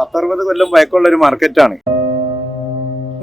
പത്തറുപത് കൊല്ലം പഴക്കമുള്ള ഒരു മാർക്കറ്റാണ്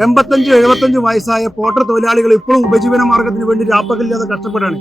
എൺപത്തഞ്ച് എഴുപത്തഞ്ച് വയസ്സായ പോട്ടർ തൊഴിലാളികൾ ഇപ്പോഴും ഉപജീവന മാർഗത്തിന് വേണ്ടി രാപ്പകലില്ലാതെ കഷ്ടപ്പെടാണ്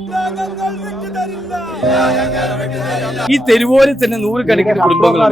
ഈ തെരുവോരിൽ തന്നെ നൂറുകണക്കിന് കുടുംബങ്ങൾ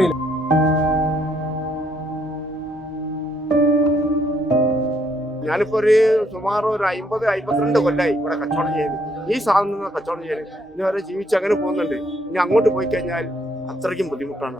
ഞാനിപ്പോ ഒരു സുമാർ ഒരു അമ്പത് അമ്പത്തിരണ്ട് കൊല്ലായി ഇവിടെ കച്ചവടം ചെയ്യുന്നത്. ഈ സാധനം കച്ചവടം ചെയ്യുന്നത് ഇനി വരെ ജീവിച്ച് അങ്ങനെ പോകുന്നുണ്ട്. ഇനി അങ്ങോട്ട് പോയി കഴിഞ്ഞാൽ അത്രയ്ക്കും ബുദ്ധിമുട്ടാണ്.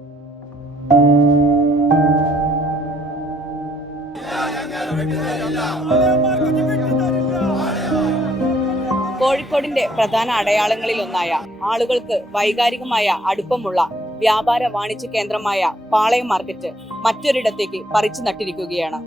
കോഴിക്കോടിന്റെ പ്രധാന അടയാളങ്ങളിലൊന്നായ ആളുകൾക്ക് വൈകാരികമായ അടുപ്പമുള്ള വ്യാപാര വാണിജ്യ കേന്ദ്രമായ പാളയം മാർക്കറ്റ് മറ്റൊരിടത്തേക്ക് പറിച്ചു നട്ടിരിക്കുകയാണ്.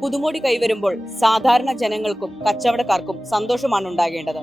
പുതുമോടി കൈവരുമ്പോൾ സാധാരണ ജനങ്ങൾക്കും കച്ചവടക്കാർക്കും സന്തോഷമാണ് ഉണ്ടാകേണ്ടത്.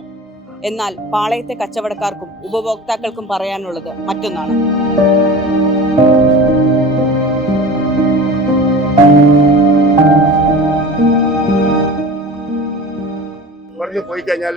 എന്നാൽ പാളയത്തെ കച്ചവടക്കാർക്കും ഉപഭോക്താക്കൾക്കും പറയാനുള്ളത് മറ്റൊന്നാണ്. ഇവിടുന്ന് പോയി കഴിഞ്ഞാൽ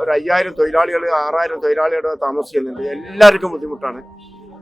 ഒരു അയ്യായിരം തൊഴിലാളികൾ ആറായിരം തൊഴിലാളികൾ താമസിക്കുന്നുണ്ട്. എല്ലാവർക്കും ബുദ്ധിമുട്ടാണ്.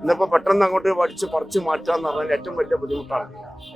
ഇന്നിപ്പോൾ പെട്ടെന്ന് അങ്ങോട്ട് പഠിച്ച് പറിച്ച് മാറ്റാന്ന് പറഞ്ഞാൽ ഏറ്റവും വലിയ ബുദ്ധിമുട്ടാണ്.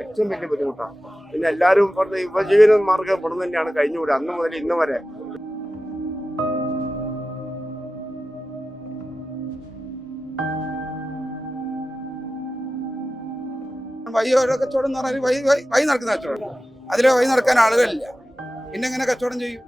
ഏറ്റവും വലിയ ബുദ്ധിമുട്ടാണ്. പിന്നെ എല്ലാവരും പറഞ്ഞ ഉപജീവന മാർഗം ഇവിടെ തന്നെയാണ് കഴിഞ്ഞുകൂടെ അന്ന് മുതൽ ഇന്ന് വരെ. വഴി ഓരോ കച്ചവടം എന്ന് പറഞ്ഞാൽ വൈ വൈ നടക്കുന്ന കച്ചവടം. അതിലെ വൈ നടക്കാൻ ആളുകളില്ല. പിന്നെ എങ്ങനെ കച്ചവടം ചെയ്യും?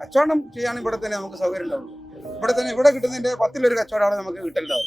കച്ചവടം ചെയ്യാൻ ഇവിടെ തന്നെ നമുക്ക് സൗകര്യം ഉണ്ടാവുള്ളൂ ഇവിടെ തന്നെ ഇവിടെ കിട്ടുന്നതിന്റെ പത്തിലൊരു കച്ചവടമാണ് നമുക്ക് കിട്ടലുണ്ടാവും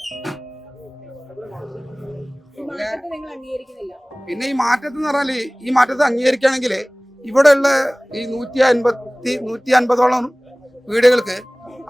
പിന്നെ ഈ മാറ്റത്ത് എന്ന് പറഞ്ഞാൽ ഈ മാറ്റത്തെ അംഗീകരിക്കുകയാണെങ്കിൽ ഇവിടെയുള്ള ഈ നൂറ്റി അൻപത്തി നൂറ്റി അൻപതോളം വീടുകൾക്ക്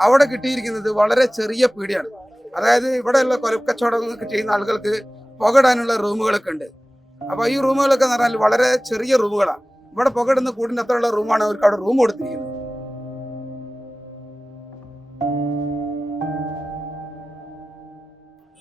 അവിടെ കിട്ടിയിരിക്കുന്നത് വളരെ ചെറിയ പീടിയാണ് അതായത് ഇവിടെയുള്ള കൊലക്കച്ചവടം ചെയ്യുന്ന ആളുകൾക്ക് പുകടാനുള്ള റൂമുകളൊക്കെ ഉണ്ട്. അപ്പോൾ ഈ റൂമുകളൊക്കെ എന്ന് പറഞ്ഞാൽ വളരെ ചെറിയ റൂമുകളാണ്. ഇവിടെ പുകടുന്ന കൂടിന്റെ അത്രയുള്ള റൂമാണ് അവർക്ക് അവിടെ റൂം കൊടുത്തിരിക്കുന്നത്.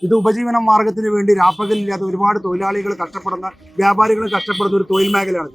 ഇത് ഉപജീവന മാർഗത്തിന് വേണ്ടി രാപ്പകലില്ലാത്ത ഒരുപാട് തൊഴിലാളികൾ കഷ്ടപ്പെടുന്ന വ്യാപാരികൾ കഷ്ടപ്പെടുന്ന ഒരു തൊഴിൽ മേഖലയാണ്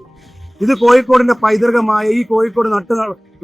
ഇത് കോഴിക്കോടിന്റെ പൈതൃകമായ ഈ കോഴിക്കോട് നട്ട്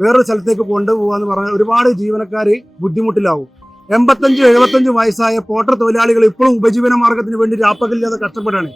വേറൊരു സ്ഥലത്തേക്ക് കൊണ്ടുപോകുക എന്ന് പറഞ്ഞാൽ ഒരുപാട് ജീവനക്കാർ ബുദ്ധിമുട്ടിലാവും. എൺപത്തഞ്ച് എഴുപത്തഞ്ച് വയസ്സായ പോട്ടർ തൊഴിലാളികൾ ഇപ്പോഴും ഉപജീവന മാർഗത്തിന് വേണ്ടി രാപ്പകലില്ലാതെ കഷ്ടപ്പെടാണ്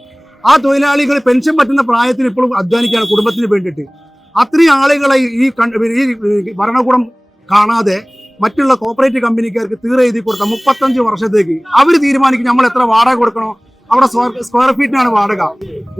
ആ തൊഴിലാളികൾ പെൻഷൻ പറ്റുന്ന പ്രായത്തിൽ ഇപ്പോഴും അധ്വാനിക്കുകയാണ് കുടുംബത്തിന് വേണ്ടിയിട്ട്. അത്രയും ആളുകളെ ഈ ഈ ഭരണകൂടം കാണാതെ മറ്റുള്ള കോപ്പറേറ്റീവ് കമ്പനിക്കാർക്ക് തീരെ എഴുതി കൊടുത്ത മുപ്പത്തഞ്ച് വർഷത്തേക്ക് അവർ തീരുമാനിക്കും നമ്മൾ എത്ര വാടക കൊടുക്കണോ? അവിടെ സ്ക്വയർ ഫീറ്റിനാണ് വാടക.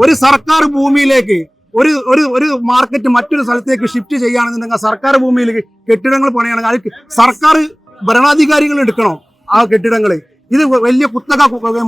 ഒരു സർക്കാർ ഭൂമിയിലേക്ക് ഒരു ഒരു ഒരു മാർക്കറ്റ് മറ്റൊരു സ്ഥലത്തേക്ക് ഷിഫ്റ്റ് ചെയ്യുകയാണെന്നുണ്ടെങ്കിൽ സർക്കാർ ഭൂമിയിലേക്ക് കെട്ടിടങ്ങൾ പണിയാണെങ്കിൽ സർക്കാർ ഭരണാധികാരികൾ എടുക്കണോ ആ കെട്ടിടങ്ങൾ ഇത് വലിയ കുത്തക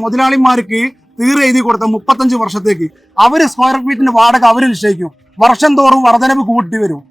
മുതലാളിമാർക്ക് തീരെ എഴുതി കൊടുത്ത മുപ്പത്തഞ്ച് വർഷത്തേക്ക് അവർ സ്ക്വയർ ഫീറ്റിന്റെ വാടക അവർ നിശ്ചയിക്കും. വർഷം തോറും വർധനവ് കൂട്ടി വരും.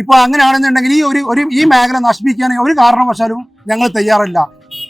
ഇപ്പൊ അങ്ങനെയാണെന്നുണ്ടെങ്കിൽ ഈ ഒരു ഒരു ഈ മേഖല നശിപ്പിക്കാൻ ഒരു കാരണവശാലും ഞങ്ങൾ തയ്യാറല്ല.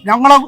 ഞങ്ങളെ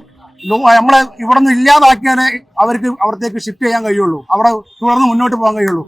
നമ്മളെ ഇവിടെ നിന്ന് ഇല്ലാതാക്കിയാലേ അവർക്ക് അവിടത്തേക്ക് ഷിഫ്റ്റ് ചെയ്യാൻ കഴിയുള്ളൂ. അവിടെ തുടർന്ന് മുന്നോട്ട് പോകാൻ കഴിയുള്ളൂ.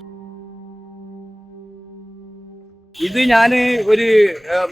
ഇത് ഞാൻ ഒരു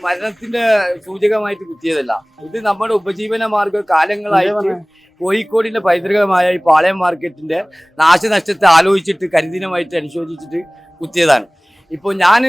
മരണത്തിന്റെ സൂചകമായിട്ട് കുത്തിയതല്ല ഇത് നമ്മുടെ ഉപജീവന മാർഗ കാലങ്ങളായിട്ട് കോഴിക്കോടിന്റെ പൈതൃകമായ ഈ പാളയം മാർക്കറ്റിന്റെ നാശനഷ്ടത്തെ ആലോചിച്ചിട്ട് കരിദിനമായിട്ട് അനുശോചിച്ചിട്ട് കുത്തിയതാണ്. ഇപ്പോൾ ഞാൻ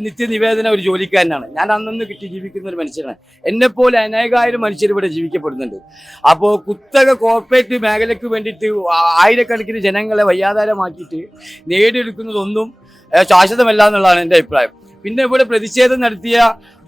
നിത്യനിവേദന ഒരു ജോലിക്കാരനാണ് ഞാൻ അന്നന്ന് കിട്ടി ജീവിക്കുന്ന ഒരു മനുഷ്യനാണ്. എന്നെപ്പോലെ പോലെ അനേകായിരം മനുഷ്യർ ഇവിടെ ജീവിക്കപ്പെടുന്നുണ്ട്. അപ്പോൾ കുത്തക കോർപ്പറേറ്റ് മേഖലയ്ക്ക് വേണ്ടിയിട്ട് ആയിരക്കണക്കിന് ജനങ്ങളെ വയ്യാതാരമാക്കിയിട്ട് നേടിയെടുക്കുന്നതൊന്നും ശാശ്വതമല്ല എന്നുള്ളതാണ് എന്റെ അഭിപ്രായം. പിന്നെ ഇവിടെ പ്രതിഷേധം നടത്തിയ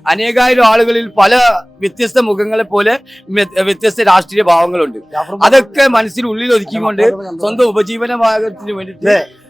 അനേകായിരം ആളുകളിൽ പല വ്യത്യസ്ത മുഖങ്ങളെ പോലെ വ്യ- വ്യത്യസ്ത രാഷ്ട്രീയ ഭാവങ്ങളുണ്ട്. അതൊക്കെ മനസ്സിൽ ഉള്ളിൽ ഒതുക്കിക്കൊണ്ട് സ്വന്തം ഉപജീവന മാർഗത്തിന് വേണ്ടിയിട്ട്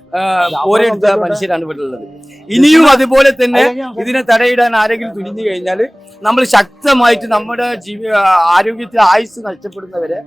പോരെടുത്ത മനുഷ്യരാണ് ഇവിടെ ഉള്ളത് ഇനിയും അതുപോലെ തന്നെ ഇതിനെ തടയിടാൻ ആരെങ്കിലും തുനിഞ്ഞു കഴിഞ്ഞാൽ നമ്മൾ ശക്തമായിട്ട് നമ്മുടെ ജീവി ആരോഗ്യത്തിൽ ആയുസ് നഷ്ടപ്പെടുന്നവരെ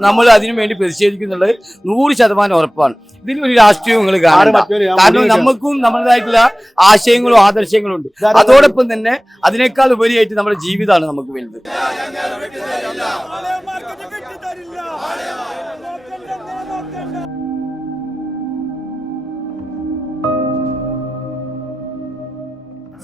നമ്മൾ അതിനു വേണ്ടി പ്രതിഷേധിക്കുന്നുള്ളത് നൂറ് ശതമാനം ഉറപ്പാണ്. ഇതിലൊരു രാഷ്ട്രീയവും നിങ്ങൾ കാണാൻ കാരണം നമുക്കും നമ്മുടേതായിട്ടുള്ള ആശയങ്ങളും ആദർശങ്ങളും ഉണ്ട് അതോടൊപ്പം തന്നെ അതിനേക്കാൾ ഉപരിയായിട്ട് നമ്മുടെ ജീവിതമാണ് നമുക്ക് വലുത്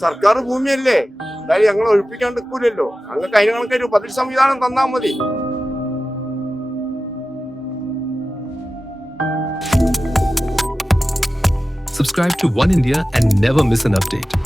സർക്കാർ ഭൂമിയല്ലേ? എന്തായാലും ഞങ്ങൾ ഒഴിപ്പിക്കാൻ നിൽക്കൂലല്ലോ. ഞങ്ങൾക്ക് അതിന് കണക്കൊരു പതിൽ സംവിധാനം തന്നാൽ മതി. Subscribe to One India and never miss an update.